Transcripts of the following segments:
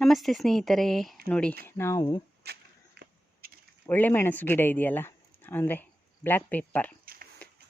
ನಮಸ್ತೆ ಸ್ನೇಹಿತರೆ. ನೋಡಿ, ನಾವು ಒಳ್ಳೆ ಮೆಣಸು ಗಿಡ ಇದೆಯಲ್ಲ, ಅಂದರೆ ಬ್ಲ್ಯಾಕ್ ಪೇಪರ್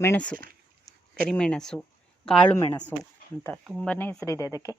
ಮೆಣಸು, ಕರಿಮೆಣಸು ಕಾಳು ಮೆಣಸು ಅಂತ ತುಂಬಾ ಹೆಸರಿದೆ ಅದಕ್ಕೆ.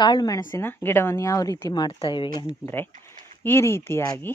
ಕಾಳು ಮೆಣಸಿನ ಗಿಡವನ್ನು ಯಾವ ರೀತಿ ಮಾಡ್ತಾಯಿವೆ ಅಂದರೆ, ಈ ರೀತಿಯಾಗಿ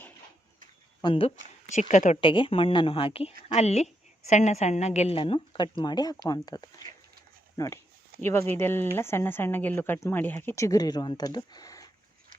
ಒಂದು ಚಿಕ್ಕ ತೊಟ್ಟೆಗೆ ಮಣ್ಣನ್ನು ಹಾಕಿ, ಅಲ್ಲಿ ಸಣ್ಣ ಸಣ್ಣ ಗೆಲ್ಲನ್ನು ಕಟ್ ಮಾಡಿ ಹಾಕುವಂಥದ್ದು. ನೋಡಿ, ಇವಾಗ ಇದೆಲ್ಲ ಸಣ್ಣ ಸಣ್ಣ ಗೆಲ್ಲು ಕಟ್ ಮಾಡಿ ಹಾಕಿ ಚಿಗುರಿರುವಂಥದ್ದು.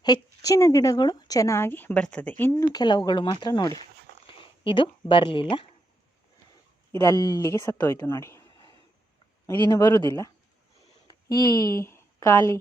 ಹೆಚ್ಚಿನ ಗಿಡಗಳು ಚೆನ್ನಾಗಿ ಬರ್ತದೆ. ಇನ್ನು ಕೆಲವುಗಳು ಮಾತ್ರ ನೋಡಿ. ಇದು ಬರಲಿಲ್ಲ. ಇದು ಅಲ್ಲಿಗೆ ಸತ್ತೋಯ್ತು ನೋಡಿ. ಇದಿನ್ನು ಬರುವುದಿಲ್ಲ. ಈ ಖಾಲಿ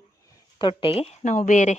ತೊಟ್ಟೆಗೆ ನಾವು ಬೇರೆ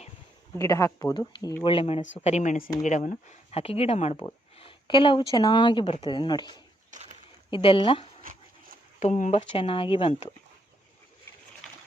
ಗಿಡ ಹಾಕ್ಬೋದು. ಈ ಒಳ್ಳೆ ಮೆಣಸು ಕರಿಮೆಣಸಿನ ಗಿಡವನ್ನು ಹಾಕಿ ಗಿಡ ಮಾಡ್ಬೋದು. ಕೆಲವು ಚೆನ್ನಾಗಿ ಬರ್ತದೆ ನೋಡಿ. ಇದೆಲ್ಲ ತುಂಬ ಚೆನ್ನಾಗಿ ಬಂತು.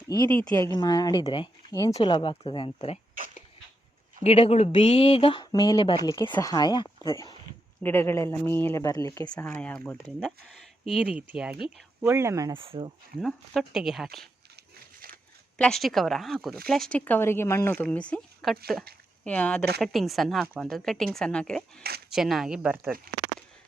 ಈ ರೀತಿಯಾಗಿ ಮಾಡಿದರೆ ಏನು ಸುಲಭ ಆಗ್ತದೆ ಅಂದರೆ ಗಿಡಗಳು ಬೇಗ ಮೇಲೆ ಬರಲಿಕ್ಕೆ ಸಹಾಯ ಆಗ್ತದೆ. ಗಿಡಗಳೆಲ್ಲ ಮೇಲೆ ಬರಲಿಕ್ಕೆ ಸಹಾಯ ಆಗೋದ್ರಿಂದ ಈ ರೀತಿಯಾಗಿ ಒಳ್ಳೆ ಮೆಣಸನ್ನು ತೊಟ್ಟೆಗೆ ಹಾಕಿ. ಪ್ಲಾಸ್ಟಿಕ್ ಕವರ ಹಾಕೋದು. ಪ್ಲಾಸ್ಟಿಕ್ ಕವರಿಗೆ ಮಣ್ಣು ತುಂಬಿಸಿ ಕಟ್, ಅದರ ಕಟ್ಟಿಂಗ್ಸನ್ನು ಹಾಕುವಂಥದ್ದು. ಕಟ್ಟಿಂಗ್ಸನ್ನು ಹಾಕಿದರೆ ಚೆನ್ನಾಗಿ ಬರ್ತದೆ.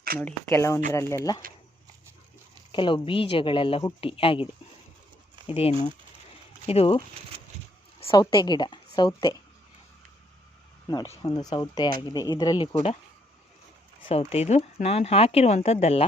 ನೋಡಿ, ಕೆಲವೊಂದರಲ್ಲೆಲ್ಲ ಕೆಲವು ಬೀಜಗಳೆಲ್ಲ ಹುಟ್ಟಿ ಆಗಿದೆ. ಇದೇನು? ಇದು ಸೌತೆ ಗಿಡ, ಸೌತೆ. ನೋಡಿ, ಒಂದು ಸೌತೆ ಆಗಿದೆ. ಇದರಲ್ಲಿ ಕೂಡ ಸೌತೆ. ಇದು ನಾನು ಹಾಕಿರುವಂಥದ್ದಲ್ಲ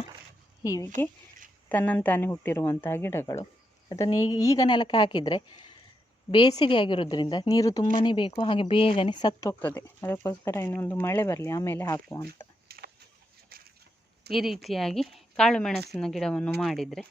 ಹೀಗೆ ತನ್ನಂತಾನೆ ಹುಟ್ಟಿರುವಂತಹ ಗಿಡಗಳು. ಅದನ್ನು ಈಗ ಈಗ ನೆಲಕ್ಕೆ ಹಾಕಿದರೆ ಬೇಸಿಗೆ ಆಗಿರೋದ್ರಿಂದ ನೀರು ತುಂಬಾ ಬೇಕು, ಹಾಗೆ ಬೇಗನೆ ಸತ್ತೋಗ್ತದೆ. ಅದಕ್ಕೋಸ್ಕರ ಇನ್ನೊಂದು ಮಳೆ ಬರಲಿ, ಆಮೇಲೆ ಹಾಕುವ ಅಂತ. ಈ ರೀತಿಯಾಗಿ ಕಾಳು ಮೆಣಸಿನ ಗಿಡವನ್ನು ಮಾಡಿದರೆ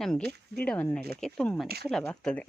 ನಮಗೆ ಗಿಡವನ್ನು ನೆಡಲಿಕ್ಕೆ ತುಂಬಾ ಸುಲಭ ಆಗ್ತದೆ.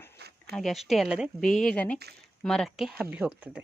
ಹಾಗೆ ಅಷ್ಟೇ ಅಲ್ಲದೆ ಬೇಗನೆ ಮರಕ್ಕೆ ಹಬ್ಬಿ ಹೋಗ್ತದೆ.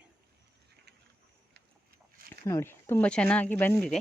ನೋಡಿ, ತುಂಬ ಚೆನ್ನಾಗಿ ಬಂದಿದೆ.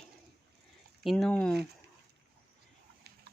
ಇನ್ನು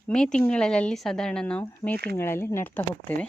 ಮೇ ತಿಂಗಳಲ್ಲಿ ಸಾಧಾರಣ ನಾವು ಮೇ ತಿಂಗಳಲ್ಲಿ ನೆಡ್ತಾ ಹೋಗ್ತೇವೆ.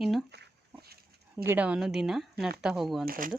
ಇನ್ನು ಗಿಡವನ್ನು ದಿನ ನಡ್ತಾ ಹೋಗುವಂಥದ್ದು.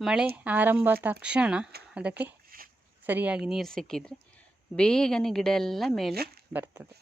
ಮಳೆ ಆರಂಭ ತಕ್ಷಣ ಅದಕ್ಕೆ ಸರಿಯಾಗಿ ನೀರು ಸಿಕ್ಕಿದರೆ ಬೇಗನೆ ಗಿಡ ಎಲ್ಲ ಮೇಲೆ ಬರ್ತದೆ.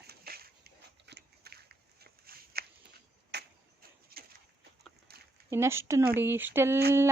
ಇನ್ನಷ್ಟು ನೋಡಿ, ಇಷ್ಟೆಲ್ಲ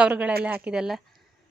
ಕವರ್ಗಳಲ್ಲಿ ಹಾಕಿದೆಲ್ಲ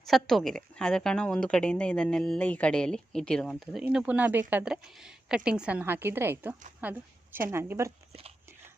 ಸತ್ತೋಗಿದೆ. ಆದ ಕಾರಣ ಒಂದು ಕಡೆಯಿಂದ ಇದನ್ನೆಲ್ಲ ಈ ಕಡೆಯಲ್ಲಿ ಇಟ್ಟಿರುವಂಥದ್ದು. ಇನ್ನು ಪುನಃ ಬೇಕಾದರೆ ಕಟ್ಟಿಂಗ್ಸನ್ನು ಹಾಕಿದರೆ ಆಯಿತು. ಅದು ಚೆನ್ನಾಗಿ ಬರ್ತದೆ.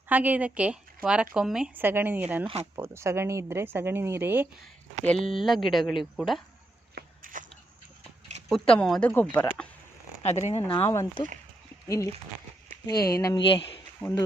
ಹಾಗೆ ಇದಕ್ಕೆ ವಾರಕ್ಕೊಮ್ಮೆ ಸಗಣಿ ನೀರನ್ನು ಹಾಕ್ಬೋದು. ಸಗಣಿ ಇದ್ದರೆ ಸಗಣಿ ನೀರೇ ಎಲ್ಲ ಗಿಡಗಳಿಗೂ ಕೂಡ ಉತ್ತಮವಾದ ಗೊಬ್ಬರ. ಅದರಿಂದ ನಾವಂತೂ ಇಲ್ಲಿ ನಮಗೆ ಒಂದು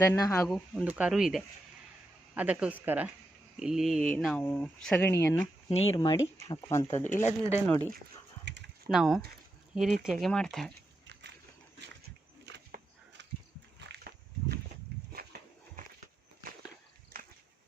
ದನ ಹಾಗೂ ಒಂದು ಕರು ಇದೆ. ಅದಕ್ಕೋಸ್ಕರ ಇಲ್ಲಿ ನಾವು ಸಗಣಿಯನ್ನು ನೀರು ಮಾಡಿ ಹಾಕುವಂಥದ್ದು. ಇಲ್ಲದಿದ್ದರೆ ನೋಡಿ ನಾವು ಈ ರೀತಿಯಾಗಿ ಮಾಡ್ತೇವೆ.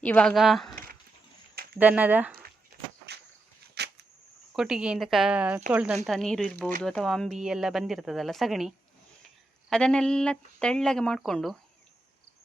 ಇವಾಗ ದನದ ಕೊಟ್ಟಿಗೆಯಿಂದ ಕ ತೊಳೆದಂಥ ನೀರು ಇರ್ಬೋದು ಅಥವಾ ಅಂಬಿ ಎಲ್ಲ ಬಂದಿರ್ತದಲ್ಲ ಸಗಣಿ, ಅದನ್ನೆಲ್ಲ ತೆಳ್ಳಗೆ ಮಾಡಿಕೊಂಡು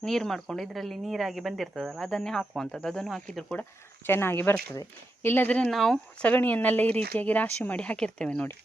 ನೀರು ಮಾಡಿಕೊಂಡು ಇದರಲ್ಲಿ ನೀರಾಗಿ ಬಂದಿರ್ತದಲ್ಲ, ಅದನ್ನೇ ಹಾಕುವಂಥದ್ದು. ಅದನ್ನು ಹಾಕಿದರೂ ಕೂಡ ಚೆನ್ನಾಗಿ ಬರ್ತದೆ. ಇಲ್ಲದ್ರೆ ನಾವು ಸಗಣಿಯನ್ನೆಲ್ಲ ಈ ರೀತಿಯಾಗಿ ರಾಶಿ ಮಾಡಿ ಹಾಕಿರ್ತೇವೆ ನೋಡಿ.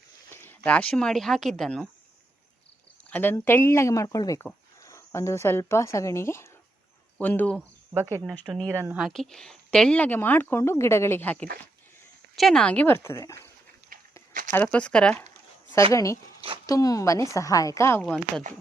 ರಾಶಿ ಮಾಡಿ ಹಾಕಿದ್ದನ್ನು ಅದನ್ನು ತೆಳ್ಳಗೆ ಮಾಡಿಕೊಳ್ಬೇಕು. ಒಂದು ಸ್ವಲ್ಪ ಸಗಣಿಗೆ ಒಂದು ಬಕೆಟ್ನಷ್ಟು ನೀರನ್ನು ಹಾಕಿ ತೆಳ್ಳಗೆ ಮಾಡಿಕೊಂಡು ಗಿಡಗಳಿಗೆ ಹಾಕಿದರೆ ಚೆನ್ನಾಗಿ ಬರ್ತದೆ. ಅದಕ್ಕೋಸ್ಕರ ಸಗಣಿ ತುಂಬಾ ಸಹಾಯಕ ಆಗುವಂಥದ್ದು.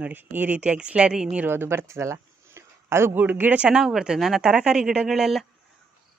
ನೋಡಿ, ಈ ರೀತಿಯಾಗಿ ಸ್ಲರಿ ನೀರು ಅದು ಬರ್ತದಲ್ಲ, ಅದು ಗುಡ್ ಗಿಡ ಚೆನ್ನಾಗಿ ಬರ್ತದೆ. ನನ್ನ ತರಕಾರಿ ಗಿಡಗಳೆಲ್ಲ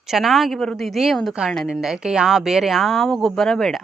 ಚೆನ್ನಾಗಿ ಬರೋದು ಇದೇ ಒಂದು ಕಾರಣದಿಂದ. ಯಾಕೆ ಯಾವ ಬೇರೆ ಯಾವ ಗೊಬ್ಬರ ಬೇಡ.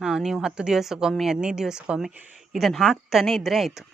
ಹಾಂ, ನೀವು ಹತ್ತು ದಿವಸಕ್ಕೊಮ್ಮೆ, ಹದಿನೈದು ದಿವಸಕ್ಕೊಮ್ಮೆ ಇದನ್ನು ಹಾಕ್ತಾನೆ ಇದ್ದರೆ ಆಯಿತು.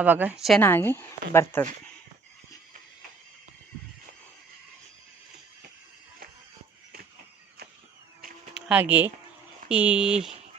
ಆವಾಗ ಚೆನ್ನಾಗಿ ಬರ್ತದೆ. ಹಾಗೆ ಈ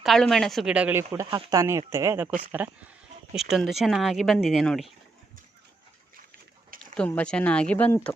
ಕಾಳು ಮೆಣಸು ಗಿಡಗಳಿಗೆ ಕೂಡ ಹಾಕ್ತಾನೆ ಇರ್ತೇವೆ. ಅದಕ್ಕೋಸ್ಕರ ಇಷ್ಟೊಂದು ಚೆನ್ನಾಗಿ ಬಂದಿದೆ ನೋಡಿ. ತುಂಬ ಚೆನ್ನಾಗಿ ಬಂತು.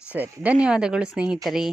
ಸರಿ ಧನ್ಯವಾದಗಳು ಸ್ನೇಹಿತರೆ.